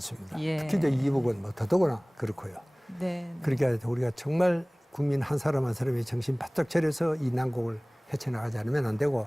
있습니다. 예. 특히 이제 이북은 뭐 더더구나 그렇고요. 네. 그러니까 우리가 정말 국민 한 사람 한 사람이 정신 바짝 차려서 이 난국을 헤쳐나가지 않으면 안 되고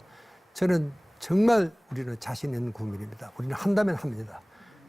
저는 정말 우리는 자신 있는 국민입니다. 우리는 한다면 합니다.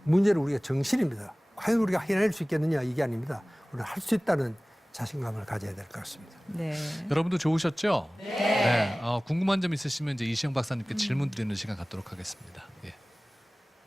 문제는 우리가 정신입니다. 과연 우리가 해낼 수 있겠느냐 이게 아닙니다. 우리는 할 수 있다는 자신감을 가져야 될 것 같습니다. 네. 여러분도 좋으셨죠? 네. 어, 궁금한 점 있으시면 이제 이시영 박사님께 질문 드리는 시간 갖도록 하겠습니다. 예.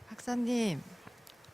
박사님,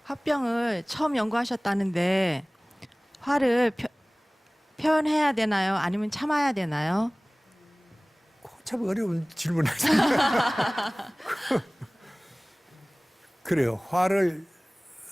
화병을 처음 연구하셨다는데 화를 표, 표현해야 되나요? 아니면 참아야 되나요? 참 어려운 질문이었습니다. 그래요. 화를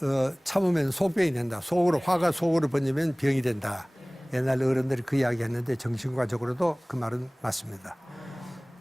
어, 참으면 속병이 된다. 속으로 화가 속으로 번지면 병이 된다. 옛날 어른들이 그 이야기 했는데 정신과적으로도 그 말은 맞습니다.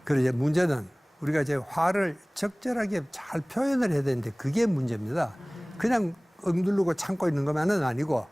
그리고 이제 문제는 우리가 이제 화를 적절하게 잘 표현을 해야 되는데 그게 문제입니다. 그냥 억누르고 참고 있는 것만은 아니고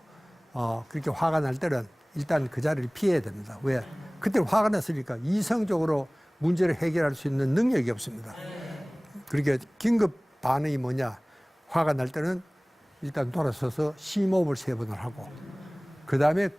어, 그렇게 화가 날 때는 일단 그 자리를 피해야 됩니다. 왜? 그때 화가 났으니까 이성적으로 문제를 해결할 수 있는 능력이 없습니다. 그러니까 긴급 반응이 뭐냐? 화가 날 때는 일단 돌아서서 심호흡을 세 번을 하고 그 다음에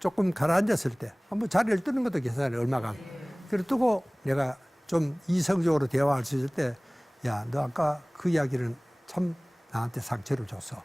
조금 가라앉았을 때 한번 자리를 뜨는 것도 괜찮아요. 얼마간. 그리고 뜨고 내가 좀 이성적으로 대화할 수 있을 때 야, 너 아까 그 이야기는 참 나한테 상처를 줬어.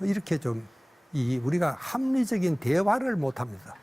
이렇게 좀 이 우리가 합리적인 대화를 못 합니다.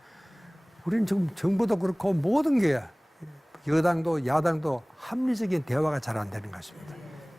우리는 지금 정부도 그렇고 모든 게 여당도 야당도 합리적인 대화가 잘 안 되는 것입니다.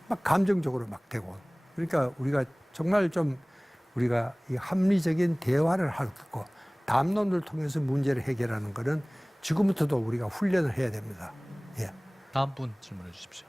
막 감정적으로 막 되고. 그러니까 우리가 정말 좀 우리가 이 합리적인 대화를 하고 담론을 통해서 문제를 해결하는 것은 지금부터도 우리가 훈련을 해야 됩니다. 예. 다음 분 질문해 주십시오.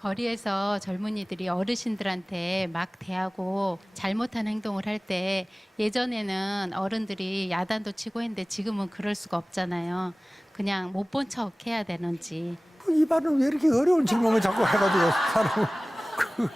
거리에서 젊은이들이 어르신들한테 막 대하고 잘못한 행동을 할 때 예전에는 어른들이 야단도 치고 했는데 지금은 그럴 수가 없잖아요. 그냥 못 본 척 해야 되는지. 그 이발은 왜 이렇게 어려운 질문을 자꾸 해가지고 사람 그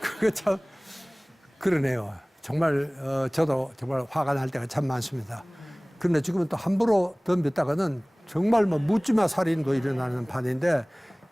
그거 참 그러네요. 정말 어, 저도 정말 화가 날 때가 참 많습니다. 그런데 지금은 또 함부로 덤볐다가는 정말 뭐 묻지마 살인도 일어나는 판인데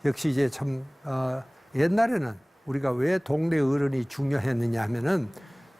역시 이제 참 어, 옛날에는 우리가 왜 동네 어른이 중요했느냐 하면은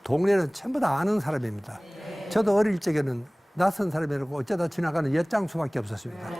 동네는 전부 다 아는 사람입니다. 저도 어릴 적에는 낯선 사람이라고 어쩌다 지나가는 엿장수밖에 없었습니다.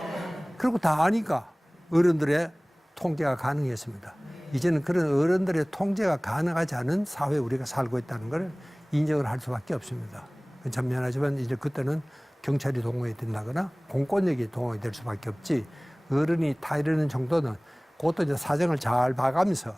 그리고 다 아니까 어른들의 통제가 가능했습니다. 이제는 그런 어른들의 통제가 가능하지 않은 사회에 우리가 살고 있다는 걸 인정을 할 수밖에 없습니다. 참 미안하지만 이제 그때는 경찰이 동원이 된다거나 공권력이 동원이 될 수밖에 없지 어른이 타이르는 정도는 그것도 이제 사정을 잘 봐가면서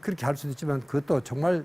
그렇게 할 수도 있지만 그것도 정말